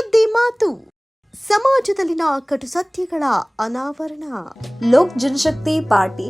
ಸುದ್ದಿ ಮಾತು. ಸಮಾಜದಲ್ಲಿನ ಕಟು ಸತ್ಯಗಳ ಅನಾವರಣ. ಲೋಕ್ ಜನಶಕ್ತಿ ಪಾರ್ಟಿ,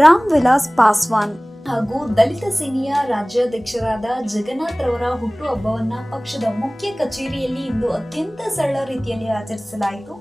ರಾಮ್ ವಿಲಾಸ್ ಪಾಸ್ವಾನ್ ಹಾಗೂ ದಲಿತ ಸೇನೆಯ ರಾಜ್ಯಾಧ್ಯಕ್ಷರಾದ ಜಗನ್ನಾಥ್ ರವರ ಹುಟ್ಟುಹಬ್ಬವನ್ನ ಪಕ್ಷದ ಮುಖ್ಯ ಕಚೇರಿಯಲ್ಲಿ ಇಂದು ಅತ್ಯಂತ ಸರಳ ರೀತಿಯಲ್ಲಿ ಆಚರಿಸಲಾಯಿತು.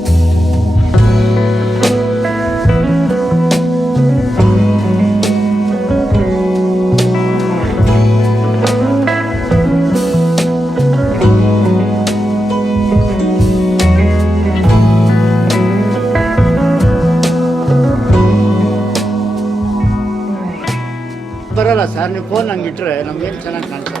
ನೀವು ಫೋನ್ ಹಂಗೆ ಇಟ್ಟರೆ ನಮ್ಗೇನು ಚೆನ್ನಾಗಿ ಕಾಣ್ತದೆ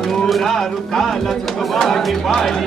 ನೂರಾರು ಕಾಲ ಸುಖವಾಗಿ ಬಾಳಿ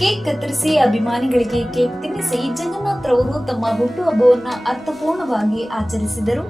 ಕೇಕ್ ಕತ್ತರಿಸಿ ಅಭಿಮಾನಿಗಳಿಗೆ ಕೇಕ್ ತಿನ್ನಿಸಿ ಜಗನ್ನಾಥ್ ರವರು ತಮ್ಮ ಹುಟ್ಟುಹಬ್ಬವನ್ನು ಅರ್ಥಪೂರ್ಣವಾಗಿ ಆಚರಿಸಿದರು.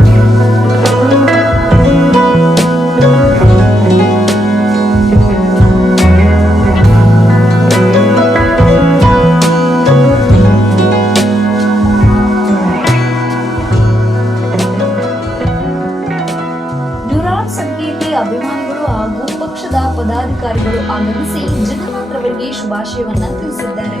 ಆಗಮಿಸಿ ಜಗನ್ನಾಥ್ ರವರಿಗೆ ಶುಭಾಶಯವನ್ನ ತಿಳಿಸಿದ್ದಾರೆ.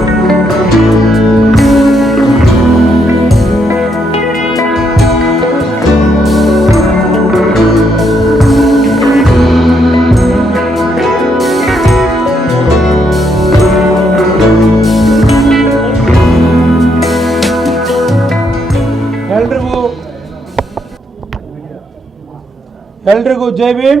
ಎಲ್ರಿಗೂ ಜೈ ಭೀಮ್.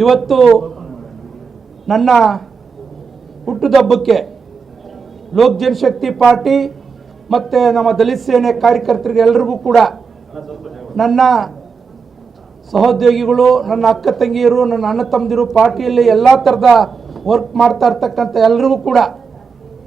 ಇವತ್ತು ನನ್ನ ಹುಟ್ಟುದಬ್ಬಕ್ಕೆ ಲೋಕ್ ಜನಶಕ್ತಿ ಪಾರ್ಟಿ ಮತ್ತು ನಮ್ಮ ದಲಿತ ಸೇನೆ ಕಾರ್ಯಕರ್ತರಿಗೆ ಎಲ್ರಿಗೂ ಕೂಡ ನನ್ನ ಸಹೋದ್ಯೋಗಿಗಳು, ನನ್ನ ಅಕ್ಕ ತಂಗಿಯರು, ನನ್ನ ಅಣ್ಣ ತಮ್ಮದಿರು ಪಾರ್ಟಿಯಲ್ಲಿ ಎಲ್ಲ ಥರದ ವರ್ಕ್ ಮಾಡ್ತಾ ಇರ್ತಕ್ಕಂಥ ಎಲ್ರಿಗೂ ಕೂಡ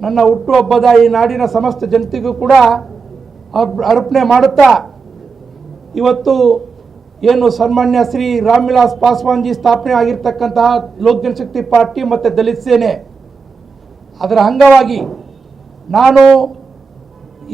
ನನ್ನ ಹುಟ್ಟುಹಬ್ಬದ ಈ ನಾಡಿನ ಸಮಸ್ತ ಜನತೆಗೂ ಕೂಡ ಅರ್ಪ್- ಅರ್ಪಣೆ ಮಾಡುತ್ತಾ ಇವತ್ತು ಏನು ಸನ್ಮಾನ್ಯ ಶ್ರೀ ರಾಮ್ ವಿಲಾಸ್ ಪಾಸ್ವಾನ್ಜಿ ಸ್ಥಾಪನೆ ಆಗಿರ್ತಕ್ಕಂತಹ ಲೋಕ್ ಜನಶಕ್ತಿ ಪಾರ್ಟಿ ಮತ್ತು ದಲಿತ ಸೇನೆ. ಅದರ ಅಂಗವಾಗಿ ನಾನು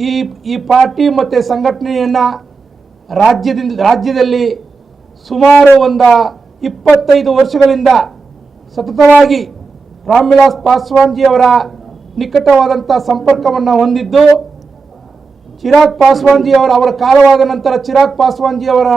ಈ ಈ ಪಾರ್ಟಿ ಮತ್ತು ಸಂಘಟನೆಯನ್ನು ರಾಜ್ಯದಿಂದ, ರಾಜ್ಯದಲ್ಲಿ ಸುಮಾರು ಒಂದು ಇಪ್ಪತ್ತೈದು ವರ್ಷಗಳಿಂದ ಸತತವಾಗಿ ರಾಮ್ ವಿಲಾಸ್ ಪಾಸ್ವಾನ್ಜಿ ಅವರ ನಿಕಟವಾದಂಥ ಸಂಪರ್ಕವನ್ನು ಹೊಂದಿದ್ದು, ಚಿರಾಗ್ ಪಾಸ್ವಾನ್ಜಿ ಅವರ ಅವರ ಕಾಲವಾದ ನಂತರ ಚಿರಾಗ್ ಪಾಸ್ವಾನ್ಜಿ ಅವರ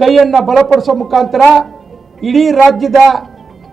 ಕೈಯನ್ನು ಬಲಪಡಿಸೋ ಮುಖಾಂತರ ಇಡೀ ರಾಜ್ಯದ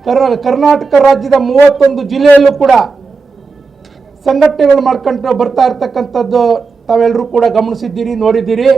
ಕರ್ ಕರ್ನಾಟಕ ರಾಜ್ಯದ ಮೂವತ್ತೊಂದು ಜಿಲ್ಲೆಯಲ್ಲೂ ಕೂಡ ಸಂಘಟನೆಗಳು ಮಾಡ್ಕೊಂಡು ಬರ್ತಾ ಇರ್ತಕ್ಕಂಥದ್ದು ತಾವೆಲ್ಲರೂ ಕೂಡ ಗಮನಿಸಿದ್ದೀರಿ, ನೋಡಿದ್ದೀರಿ.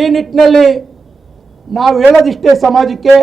ಈ ನಿಟ್ಟಿನಲ್ಲಿ ನಾವು ಹೇಳೋದಿಷ್ಟೇ ಸಮಾಜಕ್ಕೆ,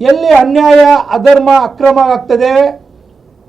ಎಲ್ಲಿ ಅನ್ಯಾಯ, ಅಧರ್ಮ, ಅಕ್ರಮ ಆಗ್ತದೆ,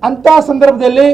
ಅಂಥ ಸಂದರ್ಭದಲ್ಲಿ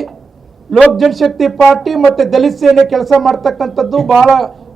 ಲೋಕ್ ಜನಶಕ್ತಿ ಪಾರ್ಟಿ ಮತ್ತು ದಲಿತ ಸೇನೆ ಕೆಲಸ ಮಾಡ್ತಕ್ಕಂಥದ್ದು ಬಹಳ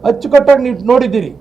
ಅಚ್ಚುಕಟ್ಟಾಗಿ ನೀವು ನೋಡಿದ್ದೀರಿ.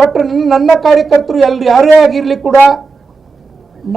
ಬಟ್ ನನ್ನ ಕಾರ್ಯಕರ್ತರು ಎಲ್ಲರೂ ಯಾರೇ ಆಗಿರಲಿ ಕೂಡ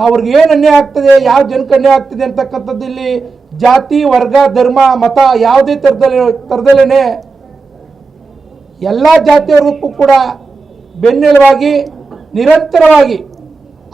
ಅವ್ರಿಗೆ ಏನು ಅನ್ಯಾಯ ಆಗ್ತದೆ, ಯಾವ ಜನಕ್ಕೆ ಅನ್ಯಾಯ ಆಗ್ತದೆ ಅಂತಕ್ಕಂಥದ್ದು ಇಲ್ಲಿ ಜಾತಿ, ವರ್ಗ, ಧರ್ಮ, ಮತ ಯಾವುದೇ ಥರದಲ್ಲಿ ಥರದಲ್ಲೇ ಎಲ್ಲ ಜಾತಿಯವರಿಗೂ ಕೂಡ ಬೆನ್ನೆಲುವಾಗಿ, ನಿರಂತರವಾಗಿ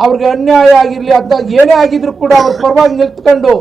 ಅವ್ರಿಗೆ ಅನ್ಯಾಯ ಆಗಿರಲಿ, ಅದ ಏನೇ ಆಗಿದ್ರು ಕೂಡ ಅವ್ರ ಪರವಾಗಿ ನಿಂತ್ಕೊಂಡು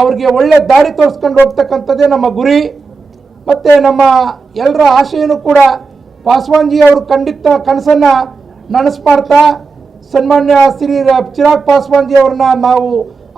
ಅವ್ರಿಗೆ ಒಳ್ಳೆ ದಾರಿ ತೋರಿಸ್ಕೊಂಡು ಹೋಗ್ತಕ್ಕಂಥದ್ದೇ ನಮ್ಮ ಗುರಿ. ಮತ್ತು ನಮ್ಮ ಎಲ್ಲರ ಆಶೆಯೂ ಕೂಡ ಪಾಸ್ವಾನ್ಜಿ ಅವರು ಖಂಡಿತ ಕನಸನ್ನು ನನಸು ಸನ್ಮಾನ್ಯ ಶ್ರೀ ಚಿರಾಗ್ ಪಾಸ್ವಾನ್ಜಿ ಅವ್ರನ್ನ ನಾವು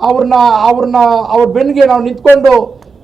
ಅವ್ರನ್ನ ಅವ್ರನ್ನ ಅವ್ರ ಬೆನ್ನಿಗೆ ನಾವು ನಿಂತ್ಕೊಂಡು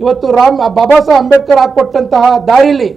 ಇವತ್ತು ರಾಮ್ ಬಾಬಾ ಸಾಹೇಬ್ ಅಂಬೇಡ್ಕರ್ ಹಾಕ್ಕೊಟ್ಟಂತಹ ದಾರಿಲಿ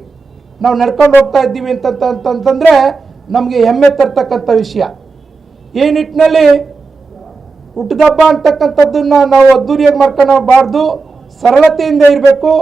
ನಾವು ನಡ್ಕೊಂಡು ಹೋಗ್ತಾ ಇದ್ದೀವಿ ಅಂತಂತ ಅಂತಂತಂದರೆ ನಮಗೆ ಹೆಮ್ಮೆ ತರ್ತಕ್ಕಂಥ ವಿಷಯ. ಈ ನಿಟ್ಟಿನಲ್ಲಿ ಹುಟ್ಟದಬ್ಬ ಅಂತಕ್ಕಂಥದ್ದನ್ನ ನಾವು ಅದ್ದೂರಿಯಾಗಿ ಮಾಡ್ಕೊಳ್ಳಬಾರ್ದು ಸರಳತೆಯಿಂದ ಇರಬೇಕು.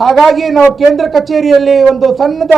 ಹಾಗಾಗಿ ನಾವು ಕೇಂದ್ರ ಕಚೇರಿಯಲ್ಲಿ ಒಂದು ಸಣ್ಣದ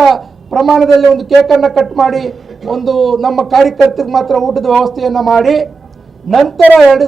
ಪ್ರಮಾಣದಲ್ಲಿ ಒಂದು ಕೇಕನ್ನು ಕಟ್ ಮಾಡಿ, ಒಂದು ನಮ್ಮ ಕಾರ್ಯಕರ್ತರಿಗೆ ಮಾತ್ರ ಊಟದ ವ್ಯವಸ್ಥೆಯನ್ನು ಮಾಡಿ, ನಂತರ ಎರಡು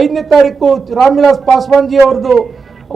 ಐದನೇ ತಾರೀಕು ರಾಮ್ವಿಲಾಸ್ ಪಾಸ್ವಾನ್ಜಿ ಅವ್ರದ್ದು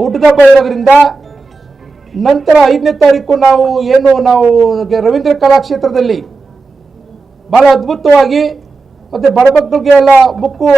ಊಟದ ಇರೋದ್ರಿಂದ ನಂತರ ಐದನೇ ತಾರೀಕು ನಾವು ಏನು, ನಾವು ರವೀಂದ್ರ ಕಲಾಕ್ಷೇತ್ರದಲ್ಲಿ ಭಾಳ ಅದ್ಭುತವಾಗಿ ಮತ್ತು ಬಡಬಗ್ಗರಿಗೆ ಎಲ್ಲ ಬುಕ್ಕು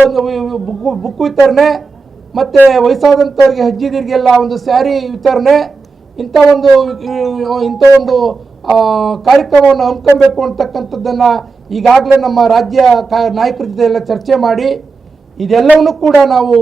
ಬುಕ್ಕು ಬುಕ್ಕು ವಿತರಣೆ, ಮತ್ತು ವಯಸ್ಸಾದಂಥವ್ರಿಗೆ ಹೆಜ್ಜಿದಿರಿಗೆಲ್ಲ ಒಂದು ಸ್ಯಾರಿ ವಿತರಣೆ, ಇಂಥ ಒಂದು ಇಂಥ ಒಂದು ಕಾರ್ಯಕ್ರಮವನ್ನು ಹಮ್ಮಿಕೊಬೇಕು ಅಂತಕ್ಕಂಥದ್ದನ್ನು ಈಗಾಗಲೇ ನಮ್ಮ ರಾಜ್ಯ ನಾಯಕರ ಜೊತೆ ಎಲ್ಲ ಚರ್ಚೆ ಮಾಡಿ, ಇದೆಲ್ಲವನ್ನೂ ಕೂಡ ನಾವು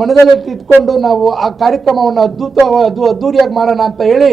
ಮನದಲ್ಲಿ ಇಟ್ಕೊಂಡು ನಾವು ಆ ಕಾರ್ಯಕ್ರಮವನ್ನು ಅದ್ಭುತ, ಅದು ಅದ್ಧೂರಿಯಾಗಿ ಮಾಡೋಣ ಅಂತ ಹೇಳಿ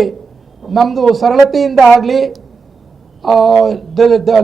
ನಮ್ಮದು ಸರಳತೆಯಿಂದ ಆಗಲಿ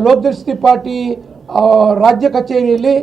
ಲೋಕ್ ಜನಶಕ್ತಿ ಪಾರ್ಟಿ ರಾಜ್ಯ ಕಚೇರಿಯಲ್ಲಿ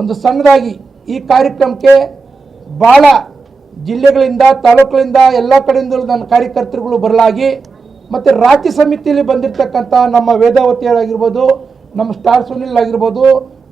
ಒಂದು ಸಣ್ಣದಾಗಿ ಈ ಕಾರ್ಯಕ್ರಮಕ್ಕೆ ಭಾಳ ಜಿಲ್ಲೆಗಳಿಂದ, ತಾಲೂಕುಗಳಿಂದ ಎಲ್ಲ ಕಡೆಯಿಂದಲೂ ನನ್ನ ಕಾರ್ಯಕರ್ತರುಗಳು ಬರಲಾಗಿ ಮತ್ತು ರಾಜ್ಯ ಸಮಿತಿಯಲ್ಲಿ ಬಂದಿರತಕ್ಕಂಥ ನಮ್ಮ ವೇದಾವತಿಯರಾಗಿರ್ಬೋದು, ನಮ್ಮ ಸ್ಟಾರ್ ಸುನಿಲ್ ಆಗಿರ್ಬೋದು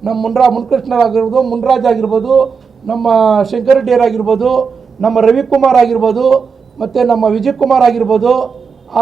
ನಮ್ಮ ಮುನ್ರಾ ಮುನ್ಕೃಷ್ಣರಾಗಿರ್ಬೋದು, ಮುನ್ರಾಜ್ ಆಗಿರ್ಬೋದು, ನಮ್ಮ ಶಂಕರಡ್ಡಿಯರಾಗಿರ್ಬೋದು ನಮ್ಮ ರವಿಕುಮಾರ್ ಆಗಿರ್ಬೋದು, ಮತ್ತು ನಮ್ಮ ವಿಜಯ್ ಕುಮಾರ್ ಆಗಿರ್ಬೋದು,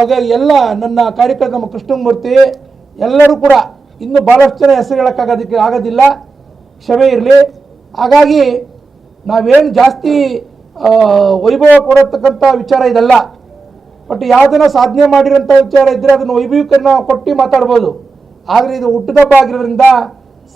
ಆಗ ಎಲ್ಲ ನನ್ನ ಕಾರ್ಯಕರ್ತ ನಮ್ಮ ಕೃಷ್ಣಮೂರ್ತಿ, ಎಲ್ಲರೂ ಕೂಡ ಇನ್ನೂ ಭಾಳಷ್ಟು ಜನ ಹೆಸರು ಹೇಳೋಕ್ಕಾಗೋದಕ್ಕೆ ಆಗೋದಿಲ್ಲ, ಕ್ಷಮೆ ಇರಲಿ. ಹಾಗಾಗಿ ನಾವೇನು ಜಾಸ್ತಿ ವೈಭವ ಕೊಡತಕ್ಕಂಥ ವಿಚಾರ ಇದಲ್ಲ. ಬಟ್ ಯಾವುದನ್ನ ಸಾಧನೆ ಮಾಡಿರೋಂಥ ವಿಚಾರ ಇದ್ದರೆ ಅದನ್ನು ವೈಭವೀಕರಣ ಕೊಟ್ಟು ಮಾತಾಡ್ಬೋದು. ಆದರೆ ಇದು ಹುಟ್ಟದಬ್ಬ ಆಗಿರೋದ್ರಿಂದ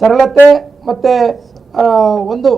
ಸರಳತೆ ಮತ್ತು ಒಂದು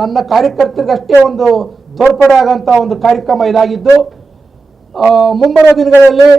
ನನ್ನ ಕಾರ್ಯಕರ್ತರಿಗಷ್ಟೇ ಒಂದು ತೋರ್ಪಡೆ ಆಗೋಂಥ ಒಂದು ಕಾರ್ಯಕ್ರಮ ಇದಾಗಿದ್ದು ಮುಂಬರುವ ದಿನಗಳಲ್ಲಿ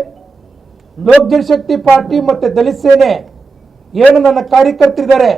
ಲೋಕ್ ಜನಶಕ್ತಿ ಪಾರ್ಟಿ ಮತ್ತು ದಲಿತ ಸೇನೆ ಏನು ನನ್ನ ಕಾರ್ಯಕರ್ತರಿದ್ದಾರೆ,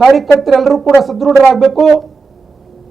ಕಾರ್ಯಕರ್ತರೆಲ್ಲರೂ ಕೂಡ ಸದೃಢರಾಗಬೇಕು.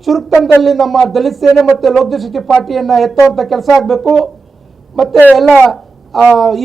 ಚುರುಕ್ತನದಲ್ಲಿ ನಮ್ಮ ದಲಿತ ಸೇನೆ ಮತ್ತು ಲೋಕ ಜನಶಕ್ತಿ ಪಾರ್ಟಿಯನ್ನು ಎತ್ತುವಂಥ ಕೆಲಸ ಆಗಬೇಕು. ಮತ್ತು ಎಲ್ಲ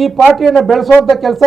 ಈ ಪಾರ್ಟಿಯನ್ನು ಬೆಳೆಸೋವಂಥ ಕೆಲಸ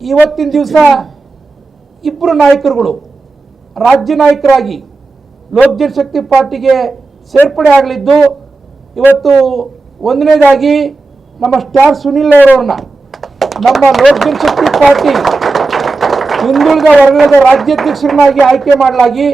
ಇವತ್ತಿನ ದಿವಸ ಇಬ್ಬರು ನಾಯಕರುಗಳು, ರಾಜ್ಯ ನಾಯಕರಾಗಿ ಲೋಕ್ ಜನಶಕ್ತಿ ಪಾರ್ಟಿಗೆ ಸೇರ್ಪಡೆ ಆಗಲಿದ್ದು, ಇವತ್ತು ಒಂದನೇದಾಗಿ ನಮ್ಮ ಸ್ಟಾರ್ ಸುನಿಲ್ ಅವರವ್ರನ್ನ ನಮ್ಮ ಲೋಕ್ ಜನಶಕ್ತಿ ಪಾರ್ಟಿ ಹಿಂದುಳಿದ ವರ್ಗದ ರಾಜ್ಯಾಧ್ಯಕ್ಷರನ್ನಾಗಿ ಆಯ್ಕೆ ಮಾಡಲಾಗಿ,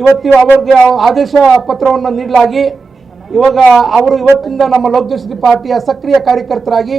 ಇವತ್ತು ಅವರಿಗೆ ಆದೇಶ ಪತ್ರವನ್ನು ನೀಡಲಾಗಿ ಇವಾಗ ಅವರು ಇವತ್ತಿಂದ ನಮ್ಮ ಲೋಕ್ ಜನಶಕ್ತಿ ಪಾರ್ಟಿಯ ಸಕ್ರಿಯ ಕಾರ್ಯಕರ್ತರಾಗಿ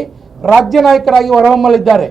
ರಾಜ್ಯ ನಾಯಕರಾಗಿ ಹೊರಹೊಮ್ಮಲಿದ್ದಾರೆ.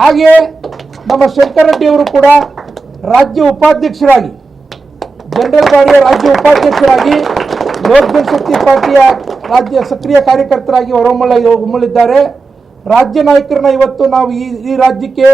ಹಾಗೆಯೇ ನಮ್ಮ ಶಂಕರ್ ರೆಡ್ಡಿ ಅವರು ಕೂಡ ರಾಜ್ಯ ಉಪಾಧ್ಯಕ್ಷರಾಗಿ, ಜನರಲ್ ಬಾಡಿಯ ರಾಜ್ಯ ಉಪಾಧ್ಯಕ್ಷರಾಗಿ, ಲೋಕ್ ಜನಶಕ್ತಿ ಪಾರ್ಟಿಯ ರಾಜ್ಯ ಸಕ್ರಿಯ ಕಾರ್ಯಕರ್ತರಾಗಿ ಹೊರಹೊಮ್ಮಲ, ಹೊಮ್ಮಲಿದ್ದಾರೆ. ರಾಜ್ಯ ನಾಯಕರನ್ನ ಇವತ್ತು ನಾವು ಈ ಈ ರಾಜ್ಯಕ್ಕೆ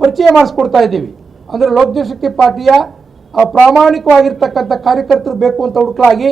ಪರಿಚಯ ಮಾಡಿಸ್ಕೊಡ್ತಾ ಇದ್ದೀವಿ. ಅಂದರೆ ಲೋಕ್ ಜನಶಕ್ತಿ ಪಾರ್ಟಿಯ ಪ್ರಾಮಾಣಿಕವಾಗಿರ್ತಕ್ಕಂಥ ಕಾರ್ಯಕರ್ತರು ಬೇಕು ಅಂತ ಹುಡುಕಲಾಗಿ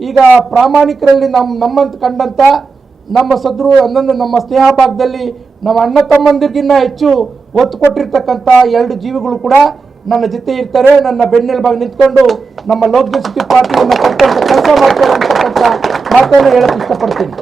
ಈಗ ಪ್ರಾಮಾಣಿಕರಲ್ಲಿ ನಮ್ಮ ನಮ್ಮಂತ ಕಂಡಂಥ ನಮ್ಮ ಸದ್ರು ಅನ್ನೊಂದು ನಮ್ಮ ಸ್ನೇಹ ಭಾಗದಲ್ಲಿ ನಮ್ಮ ಅಣ್ಣ ತಮ್ಮಂದಿರಿಗಿನ್ನ ಹೆಚ್ಚು ಒತ್ತು ಕೊಟ್ಟಿರ್ತಕ್ಕಂಥ ಎರಡು ಜೀವಿಗಳು ಕೂಡ ನನ್ನ ಜೊತೆ ಇರ್ತಾರೆ. ನನ್ನ ಬೆನ್ನೆಲುಬಾಗಿ ನಿಂತ್ಕೊಂಡು ನಮ್ಮ ಲೋಕ ಜನಶಕ್ತಿ ಪಾರ್ಟಿಯನ್ನು ಕಟ್ಟಂತ ಕೆಲಸ ಮಾಡ್ತಾರೆ ಅಂತಕ್ಕಂಥ ಮಾತನ್ನು ಹೇಳಕ್ಕೆ ಇಷ್ಟಪಡ್ತೀನಿ.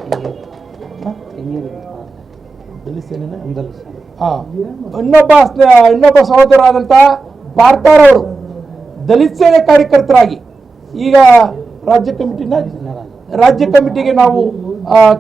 ಹಾಂ. ಇನ್ನೊಬ್ಬ ಸಹೋದರ ಆದಂತ ಸಹೋದರರಾದಂಥ ಭಾರತಾರವರು ದಲಿತ ಸೇನೆ ಕಾರ್ಯಕರ್ತರಾಗಿ ಈಗ ರಾಜ್ಯ ಕಮಿಟಿನ ರಾಜ್ಯ ಕಮಿಟಿಗೆ ನಾವು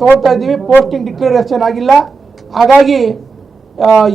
ತಗೊಳ್ತಾ ಇದ್ದೀವಿ. ಪೋಸ್ಟಿಂಗ್ ಡಿಕ್ಲರೇಷನ್ ಆಗಿಲ್ಲ. ಹಾಗಾಗಿ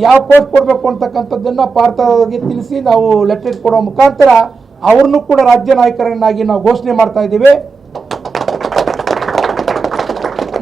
ಯಾವ ಪೋಸ್ಟ್ ಕೊಡಬೇಕು ಅಂತಕ್ಕಂಥದ್ದನ್ನು ಪಾರ್ಥಗೆ ತಿಳಿಸಿ ನಾವು ಲೆಟರ್ ಕೊಡೋ ಮುಖಾಂತರ ಅವ್ರನ್ನೂ ಕೂಡ ರಾಜ್ಯ ನಾಯಕರನ್ನಾಗಿ ನಾವು ಘೋಷಣೆ ಮಾಡ್ತಾ ಇದ್ದೀವಿ.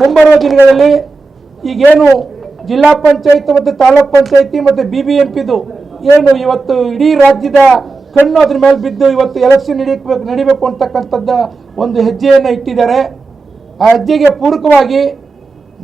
ಮುಂಬರುವ ದಿನಗಳಲ್ಲಿ ಈಗೇನು ಜಿಲ್ಲಾ ಪಂಚಾಯತ್ ಮತ್ತು ತಾಲೂಕ್ ಪಂಚಾಯತಿ ಮತ್ತು ಬಿ ಬಿ ಎಂ ಪಿದು ಏನು ಇವತ್ತು ಇಡೀ ರಾಜ್ಯದ ಕಣ್ಣು ಅದ್ರ ಮೇಲೆ ಬಿದ್ದು ಇವತ್ತು ಎಲೆಕ್ಷನ್ ನಡೀಬೇಕು, ನಡಿಬೇಕು ಅಂತಕ್ಕಂಥದ್ದ ಒಂದು ಹೆಜ್ಜೆಯನ್ನು ಇಟ್ಟಿದ್ದಾರೆ. ಆ ಹೆಜ್ಜೆಗೆ ಪೂರಕವಾಗಿ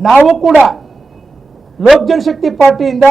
ನಾವು ಕೂಡ ಲೋಕ್ ಜನಶಕ್ತಿ ಪಾರ್ಟಿಯಿಂದ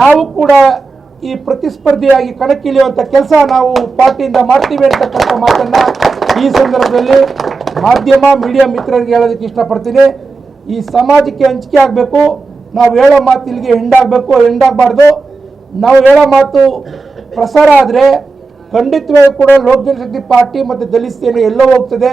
ನಾವು ಕೂಡ ಈ ಪ್ರತಿಸ್ಪರ್ಧಿಯಾಗಿ ಕಣಕ್ಕಿಳಿಯುವಂಥ ಕೆಲಸ ನಾವು ಪಾರ್ಟಿಯಿಂದ ಮಾಡ್ತೀವಿ ಅಂತಕ್ಕಂಥ ಮಾತನ್ನು ಈ ಸಂದರ್ಭದಲ್ಲಿ ಮಾಧ್ಯಮ, ಮೀಡಿಯಾ ಮಿತ್ರರಿಗೆ ಹೇಳೋದಕ್ಕೆ ಇಷ್ಟಪಡ್ತೀನಿ. ಈ ಸಮಾಜಕ್ಕೆ ಹಂಚಿಕೆ ಆಗಬೇಕು. ನಾವು ಹೇಳೋ ಮಾತು ಇಲ್ಲಿಗೆ ಹೆಂಡಾಗಬೇಕು ಹೆಂಡಾಗಬಾರ್ದು ನಾವು ಹೇಳೋ ಮಾತು ಪ್ರಸಾರ ಆದರೆ ಖಂಡಿತವಾಗಿ ಕೂಡ ಲೋಕ ಜನಶಕ್ತಿ ಪಾರ್ಟಿ ಮತ್ತು ದಲಿತ ಸೇನೆ ಎಲ್ಲೋ ಹೋಗ್ತದೆ.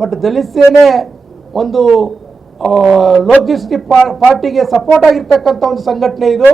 ಬಟ್ ದಲಿತ ಸೇನೆ ಒಂದು ಲೋಕ ಜನಶಕ್ತಿ ಪಾರ್ಟಿಗೆ ಸಪೋರ್ಟ್ ಆಗಿರ್ತಕ್ಕಂಥ ಒಂದು ಸಂಘಟನೆ ಇದು.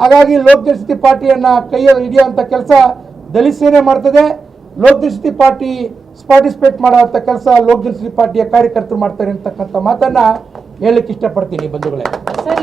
ಹಾಗಾಗಿ ಲೋಕ ಜನಶಕ್ತಿ ಪಾರ್ಟಿಯನ್ನು ಕೈಯಲ್ಲಿ ಹಿಡಿಯುವಂಥ ಕೆಲಸ ದಲಿತ ಸೇನೆ ಮಾಡ್ತದೆ. ಲೋಕ ಜನಶಕ್ತಿ ಪಾರ್ಟಿ ಪಾರ್ಟಿಸಿಪೇಟ್ ಮಾಡುವಂಥ ಕೆಲಸ ಲೋಕ ಜನಶಕ್ತಿ ಪಾರ್ಟಿಯ ಕಾರ್ಯಕರ್ತರು ಮಾಡ್ತಾರೆ ಅಂತಕ್ಕಂಥ ಮಾತನ್ನು ಹೇಳಲಿಕ್ಕೆ ಇಷ್ಟಪಡ್ತೀನಿ ಬಂಧುಗಳೇ. ಸರ್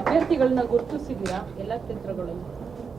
ಅಭ್ಯರ್ಥಿಗಳನ್ನ ಗುರುತಿಸಿದ್ದೀರಾ? ಎಲ್ಲ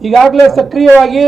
ಈಗಾಗಲೇ ಸಕ್ರಿಯವಾಗಿ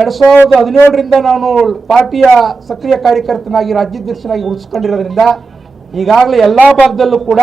ಎರಡು ಸಾವಿರದ ಹದಿನೇಳರಿಂದ ನಾನು ಪಾರ್ಟಿಯ ಸಕ್ರಿಯ ಕಾರ್ಯಕರ್ತನಾಗಿ ರಾಜ್ಯಾಧ್ಯಕ್ಷನಾಗಿ ಉಳಿಸ್ಕೊಂಡಿರೋದ್ರಿಂದ ಈಗಾಗಲೇ ಎಲ್ಲ ಭಾಗದಲ್ಲೂ ಕೂಡ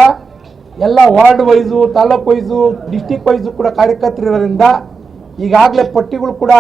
ಎಲ್ಲ ward wise, taluk wise, district wise ಕೂಡ ಕಾರ್ಯಕರ್ತರಿರೋದ್ರಿಂದ ಈಗಾಗಲೇ ಪಟ್ಟಿಗಳು ಕೂಡ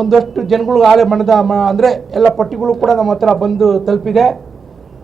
ಒಂದಷ್ಟು ಜನಗಳು ಆಲೆ ಮಣದ ಅಂದರೆ ಎಲ್ಲ ಪಟ್ಟಿಗಳು ಕೂಡ ನಮ್ಮ ಹತ್ರ ಬಂದು ತಲುಪಿದೆ.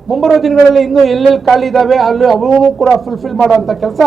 ಮುಂಬರುವ ದಿನಗಳಲ್ಲಿ ಇನ್ನೂ ಎಲ್ಲೆಲ್ಲಿ ಖಾಲಿ ಇದ್ದಾವೆ ಅಲ್ಲಿ ಅವೂ ಕೂಡ ಫುಲ್ಫಿಲ್ ಮಾಡುವಂಥ ಕೆಲಸ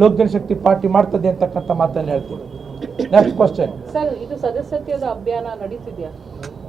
ಲೋಕ ಜನಶಕ್ತಿ ಪಾರ್ಟಿ ಮಾಡ್ತದೆ ಅಂತಕ್ಕಂಥ ಮಾತನ್ನು ಹೇಳ್ತೀನಿ. ನೆಕ್ಸ್ಟ್ ಕ್ವಶನ್ ಸರ್ ಇದು ಸದಸ್ಯತ್ವದ ಅಭಿಯಾನ ನಡೀತಿದ್ಯಾ?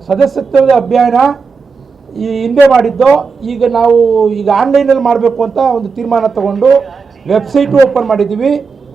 ಸದಸ್ಯತ್ವದ ಅಭಿಯಾನ ಈ ಹಿಂದೆ ಮಾಡಿದ್ದು ಈಗ ನಾವು ಈಗ ಆನ್ಲೈನಲ್ಲಿ ಮಾಡಬೇಕು ಅಂತ ಒಂದು ತೀರ್ಮಾನ ತಗೊಂಡು ವೆಬ್ಸೈಟು ಓಪನ್ ಮಾಡಿದ್ದೀವಿ.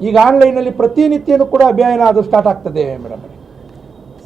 ಈಗ ಆನ್ಲೈನಲ್ಲಿ ಪ್ರತಿನಿತ್ಯನೂ ಕೂಡ ಅಭಿಯಾನ ಅದು ಸ್ಟಾರ್ಟ್ ಆಗ್ತದೆ ಮೇಡಮ್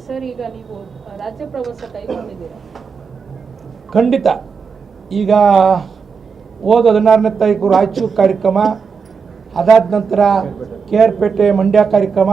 ಸರ್ ಈಗ ನೀವು ರಾಜ್ಯ ಪ್ರವಾಸ ಕೈಗೊಂಡಿದ್ದೀರಾ? ಖಂಡಿತ. ಈಗ ಹೋದ ಹದಿನಾರನೇ ತಾರೀಕು ರಾಯಚೂರು ಕಾರ್ಯಕ್ರಮ ಅದಾದ ನಂತರ ಕೆ ಆರ್ ಪೇಟೆ ಮಂಡ್ಯ ಕಾರ್ಯಕ್ರಮ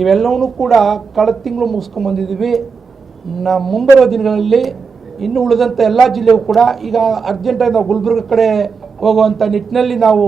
ಇವೆಲ್ಲವನ್ನೂ ಕೂಡ ಕಳೆದ ತಿಂಗಳು ಮುಗಿಸ್ಕೊಂಬಂದಿದ್ದೀವಿ ನ ಮುಂಬರುವ ದಿನಗಳಲ್ಲಿ ಇನ್ನು ಉಳಿದಂಥ ಎಲ್ಲ ಜಿಲ್ಲೆಗೂ ಕೂಡ ಈಗ ಅರ್ಜೆಂಟಾಗಿ ನಾವು ಗುಲ್ಬರ್ಗ ಕಡೆ ಹೋಗುವಂಥ ನಿಟ್ಟಿನಲ್ಲಿ ನಾವು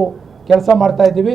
ಕೆಲಸ ಮಾಡ್ತಾಯಿದ್ದೀವಿ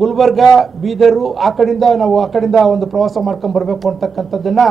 ಗುಲ್ಬರ್ಗ, ಬೀದರು ಆ ಕಡೆಯಿಂದ ನಾವು ಆ ಕಡೆಯಿಂದ ಒಂದು ಪ್ರವಾಸ ಮಾಡ್ಕೊಂಡು ಬರಬೇಕು ಅಂತಕ್ಕಂಥದ್ದನ್ನು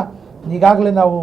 ಈಗಾಗಲೇ ನಾವು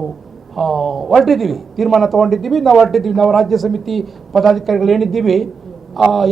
ಹೊರಟಿದ್ದೀವಿ. ತೀರ್ಮಾನ ತೊಗೊಂಡಿದ್ದೀವಿ. ನಾವು ಹೊರಟಿದ್ದೀವಿ. ನಾವು ರಾಜ್ಯ ಸಮಿತಿ ಪದಾಧಿಕಾರಿಗಳು ಏನಿದ್ದೀವಿ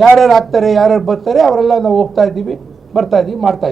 ಯಾರ್ಯಾರು ಆಗ್ತಾರೆ, ಯಾರ್ಯಾರು ಬರ್ತಾರೆ, ಅವರೆಲ್ಲ ನಾವು ಹೋಗ್ತಾ ಇದ್ದೀವಿ, ಬರ್ತಾ ಇದ್ದೀವಿ, ಮಾಡ್ತಾ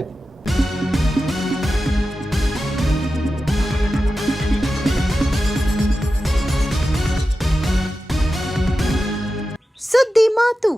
ಮಾತು.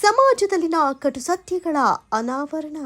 ಸಮಾಜದಲ್ಲಿನ ಕಟು ಸತ್ಯಗಳ ಅನಾವರಣ.